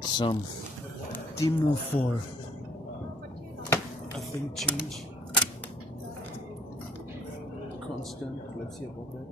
Some demo for I think change constant. Let's see about that.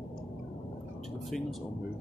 Two fingers or move.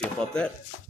see about that.